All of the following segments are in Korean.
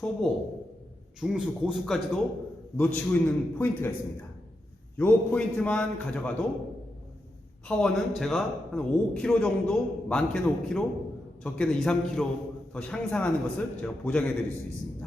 초보, 중수, 고수까지도 놓치고 있는 포인트가 있습니다. 이 포인트만 가져가도 파워는 제가 한 5kg 정도, 많게는 5kg, 적게는 2, 3kg 더 향상하는 것을 제가 보장해 드릴 수 있습니다.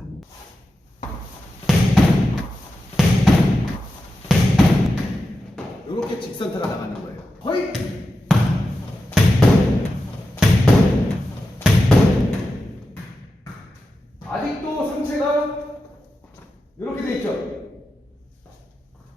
이렇게 직선타가 나가는 거예요. 허이!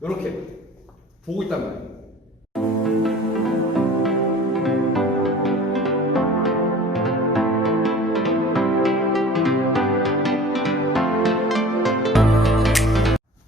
이렇게 보고 있단 말이에요.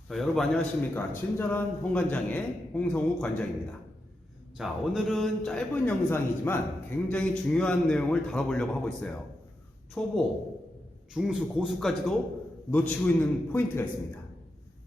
자, 여러분 안녕하십니까? 친절한 홍관장의 홍성우 관장입니다. 자, 오늘은 짧은 영상이지만 굉장히 중요한 내용을 다뤄보려고 하고 있어요. 초보, 중수, 고수까지도 놓치고 있는 포인트가 있습니다.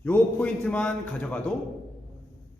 이 포인트만 가져가도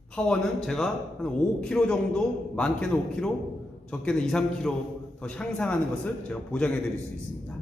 파워는 제가 한 5kg 정도, 많게는 5kg, 적게는 2, 3kg 더 향상하는 것을 제가 보장해 드릴 수 있습니다.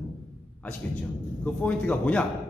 아시겠죠? 그 포인트가 뭐냐?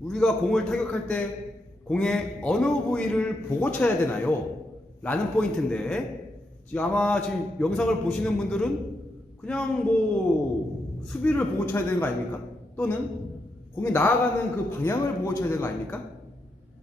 우리가 공을 타격할 때 공의 어느 부위를 보고 쳐야 되나요? 라는 포인트인데 지금 아마 지금 영상을 보시는 분들은 그냥 뭐 수비를 보고 쳐야 되는 거 아닙니까? 또는 공이 나아가는 그 방향을 보고 쳐야 되는 거 아닙니까?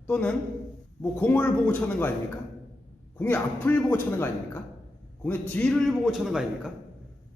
또는 뭐 공을 보고 쳐는 거 아닙니까? 공의 앞을 보고 쳐는 거 아닙니까? 공의 뒤를 보고 쳐는 거 아닙니까?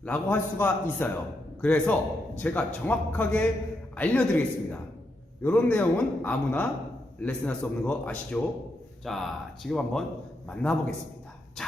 라고 할 수가 있어요. 그래서 제가 정확하게 알려드리겠습니다. 이런 내용은 아무나 레슨할 수 없는 거 아시죠? 자, 지금 한번 만나보겠습니다. 자,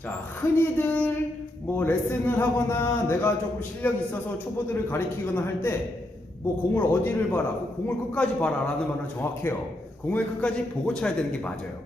자 흔히들 뭐 레슨을 하거나 내가 조금 실력이 있어서 초보들을 가리키거나 할 때 뭐 공을 어디를 봐라, 공을 끝까지 봐라라는 말은 정확해요. 공을 끝까지 보고 쳐야 되는 게 맞아요.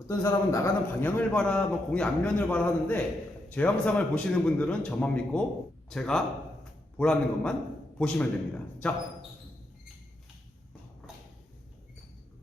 어떤 사람은 나가는 방향을 봐라, 뭐 공의 앞면을 봐라 하는데 제 영상을 보시는 분들은 저만 믿고 제가 보라는 것만 보시면 됩니다. 자,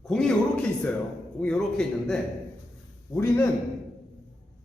공이 이렇게 있어요. 공이 이렇게 있는데 우리는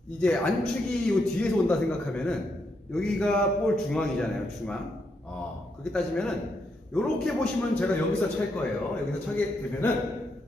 이제 안축이 요 뒤에서 온다 생각하면은 여기가 볼 중앙이잖아요. 중앙. 어, 그렇게 따지면은 이렇게 보시면 제가 여기서 찰 거예요. 여기서 차게 되면은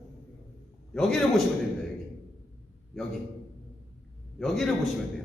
여기를 보시면 됩니다. 여기. 여기. 여기를 보시면 돼요.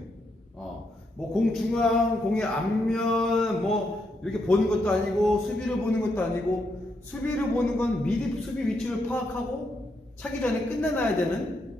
어, 뭐 공 중앙, 공의 앞면 뭐 이렇게 보는 것도 아니고 수비를 보는 것도 아니고 수비를 보는 건 미리 수비 위치를 파악하고 차기 전에 끝내놔야 되는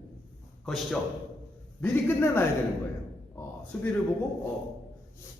것이죠. 미리 끝내놔야 되는 거예요. 어, 수비를 보고 어,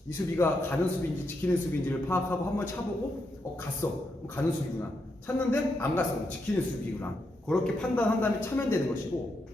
이 수비가 가는 수비인지 지키는 수비인지를 파악하고 한번 차보고 어 갔어. 가는 수비구나. 찾는데 안 갔어. 지키는 수비구나. 그렇게 판단한 다음에 차면 되는 것이고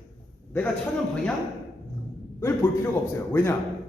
내가 차는 방향을 볼 필요가 없어요. 왜냐?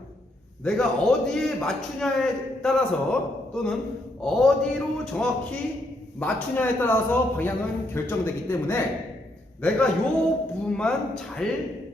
내가 어디에 맞추냐에 따라서 또는 어디로 정확히 맞추냐에 따라서 방향은 결정되기 때문에 내가 요 부분만 잘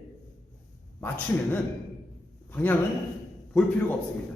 맞추면은 방향은 볼 필요가 없습니다.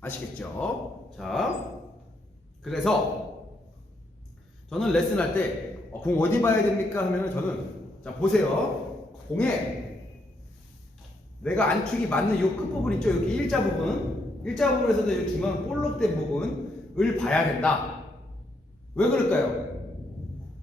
아시겠죠? 자, 그래서 저는 레슨할 때 공 어디 봐야 됩니까 하면은 저는 자 보세요. 공에 내가 안축이 맞는 이 끝부분 있죠? 여기 일자 부분. 일자 부분에서도 이 중앙 볼록된 부분을 봐야 된다. 왜 그럴까요?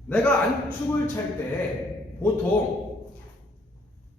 내가 안축을 찰 때 보통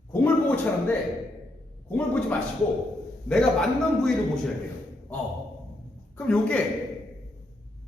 공을 보고 차는데 공을 보지 마시고 내가 맞는 부위를 보셔야 돼요. 어. 그럼 요게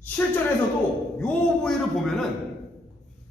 실전에서도 요 부위를 보면은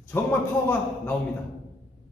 정말 파워가 나옵니다.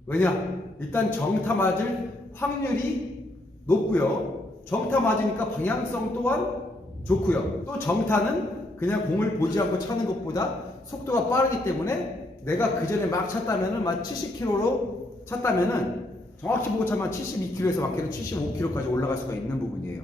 왜냐? 일단 정타 맞을 확률이 높고요. 정타 맞으니까 방향성 또한 좋고요. 또 정타는 그냥 공을 보지 않고 차는 것보다 속도가 빠르기 때문에 내가 그 전에 막 찼다면은 막 70km로 찼다면은 정확히 보고 차면 72km에서 많게는 75km까지 올라갈 수가 있는 부분이에요.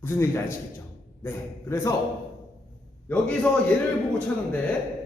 무슨 얘기인지 아시겠죠? 네. 그래서 여기서 얘를 보고 차는데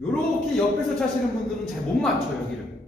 요렇게 옆에서 차시는 분들은 잘 못 맞춰 여기를.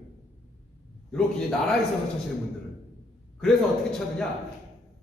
요렇게 이제 나라에 있어서 차시는 분들은. 그래서 어떻게 차느냐?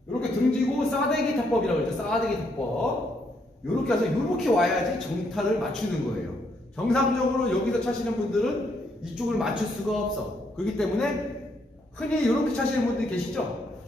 요렇게 등지고 싸대기 타법이라고 그러죠. 싸대기 타법. 요렇게 해서 요렇게 와야지 정타를 맞추는 거예요. 정상적으로 여기서 차시는 분들은 이쪽을 맞출 수가 없어. 그렇기 때문에 흔히 이렇게 차시는 분들이 계시죠?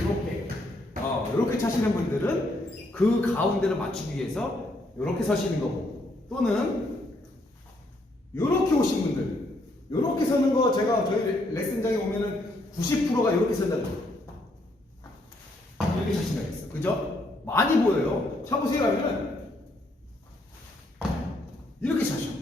이렇게. 어, 이렇게 차시는 분들은 그 가운데를 맞추기 위해서 이렇게 서시는 거고 또는 이렇게 오신 분들 이렇게 서는 거 제가 저희 레- 레슨장에 오면은 90%가 이렇게 거예요. 이렇게 서신다고 했어. 그죠? 많이 보여요. 하면은 이렇게 차셔.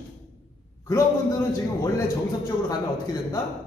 그런 분들은 지금 원래 정석적으로 가면 어떻게 된다?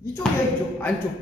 이쪽이야 이쪽. 안쪽.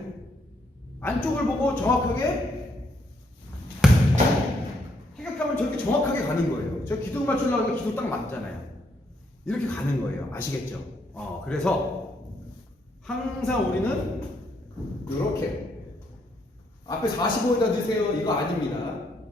안쪽을 보고 정확하게 타격하면 저렇게 정확하게 가는 거예요. 저 기둥 맞추려고 하면 기둥 딱 맞잖아요. 이렇게 가는 거예요. 아시겠죠? 어 그래서 항상 우리는 이렇게. 앞에 45에다 드세요. 이거 아닙니다.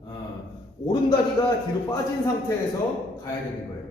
어, 오른 다리가 뒤로 빠진 상태에서 가야 되는 거예요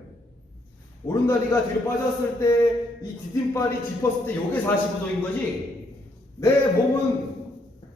오른다리가 뒤로 빠졌을 때 이 디딤발이 짚었을 때 요게 45도인 거지 내 몸은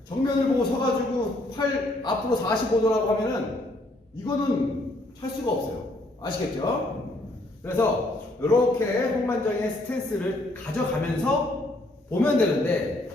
정면을 보고 서가지고 팔 앞으로 45도라고 하면은 이거는 찰 수가 없어요 아시겠죠? 그래서 이렇게 홍반장의 스탠스를 가져가면서 보면 되는데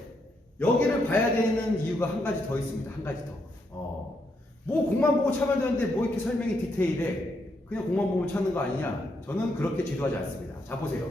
여기를 봐야 되는 이유가 한 가지 더 있습니다 한 가지 더 어. 뭐 공만 보고 차면 되는데 뭐 이렇게 설명이 디테일해 그냥 공만 보고 찾는 거 아니냐? 저는 그렇게 지도하지 않습니다. 자 보세요.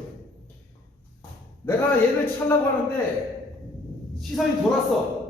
내가 얘를 차려고 하는데 시선이 돌았어.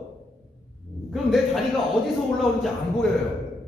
그럼 내 다리가 어디서 올라오는지 안 보여요.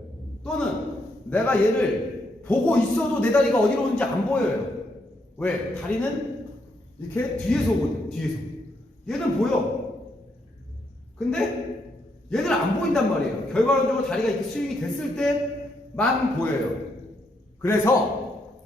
또는 내가 얘를 보고 있어도 내 다리가 어디로 오는지 안 보여요. 왜? 다리는 이렇게 뒤에서 오거든 뒤에서. 얘는 보여. 근데 얘는 안 보인단 말이에요. 결과론적으로 다리가 이렇게 스윙이 됐을 때만 보여요 그래서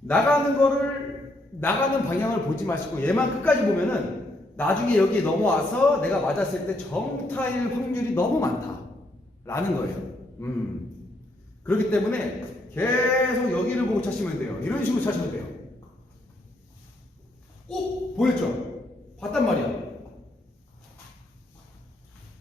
나가는 거를 나가는 방향을 보지 마시고 얘만 끝까지 보면은 나중에 여기 넘어와서 내가 맞았을 때 정타일 확률이 너무 많다라는 거예요. 음. 그렇기 때문에 계속 여기를 보고 차시면 돼요. 이런 식으로 차시면 돼요. 오 보였죠? 봤단 말이야.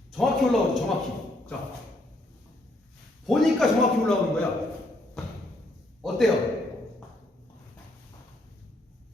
정확히 올라오죠. 정확히. 자 보니까 정확히 올라오는 거야. 어때요?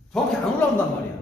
정확히 안 올라온단 말이야.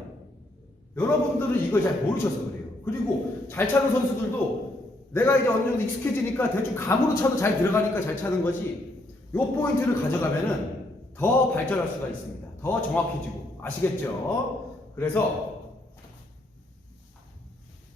여러분들은 이걸 잘 모르셔서 그래요. 그리고 잘 차는 선수들도 내가 이제 어느 정도 익숙해지니까 대충 감으로 차도 잘 들어가니까 잘 차는 거지. 요 포인트를 가져가면은 더 발전할 수가 있습니다. 더 정확해지고. 아시겠죠? 그래서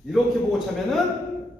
이렇게 보고 차면은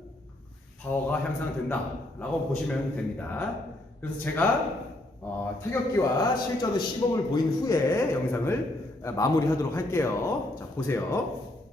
파워가 향상된다. 라고 보시면 됩니다. 그래서 제가 어, 타격기와 실전의 시범을 보인 후에 영상을 아, 마무리하도록 할게요. 자, 보세요.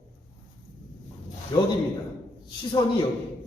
여기입니다. 시선이 여기.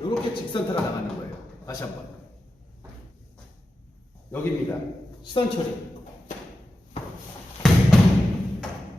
이렇게 직선타가 나가는 거예요. 다시 한번. 여기입니다. 시선 처리.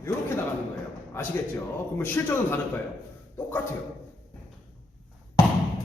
이렇게 나가는 거예요. 아시겠죠? 그러면 실전은 다를까요? 똑같아요.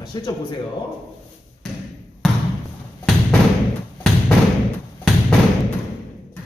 자, 실전 보세요.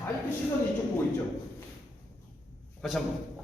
아직도 시선이 이쪽 보고 있죠? 다시 한 번.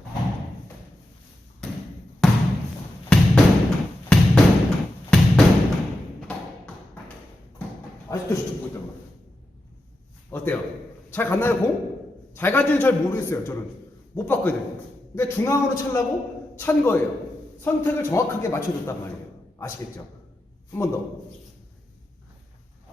아직도 저쪽 보고 있단 말이에요. 어때요? 잘 갔나요, 공? 잘 간지는 잘 모르겠어요, 저는. 못 봤거든요. 근데 중앙으로 차려고 찬 거예요. 선택을 정확하게 맞춰줬단 말이에요. 아시겠죠? 한 번 더.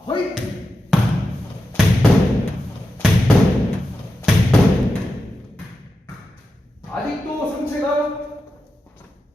허이! 아직도 상체가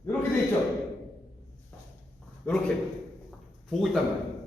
이렇게 돼 있죠? 이렇게 보고 있단 말이에요.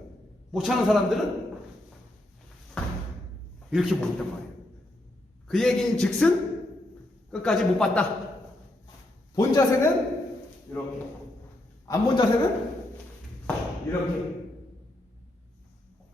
못 차는 사람들은 이렇게 보고 있단 말이에요. 그 얘기는 즉슨 끝까지 못 봤다. 본 자세는 이렇게. 안 본 자세는 이렇게.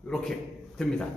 이렇게 됩니다.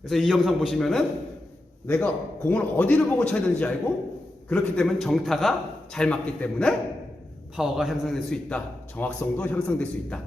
그래서 이 영상 보시면은 내가 공을 어디를 보고 쳐야 되는지 알고 그렇기 때문에 정타가 잘 맞기 때문에 파워가 향상될 수 있다. 정확성도 향상될 수 있다.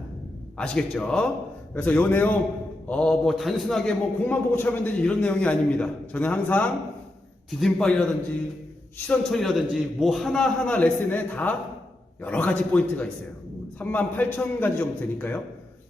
아시겠죠? 그래서 이 내용 어 뭐 단순하게 뭐 공만 보고 쳐면 되지 이런 내용이 아닙니다. 저는 항상 디딤발이라든지 시선처리라든지 뭐 하나하나 레슨에 다 여러 가지 포인트가 있어요. 3만 8천 가지 정도 되니까요.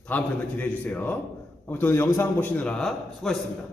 다음 편도 기대해 주세요. 아무튼 영상 보시느라 수고하셨습니다.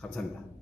감사합니다.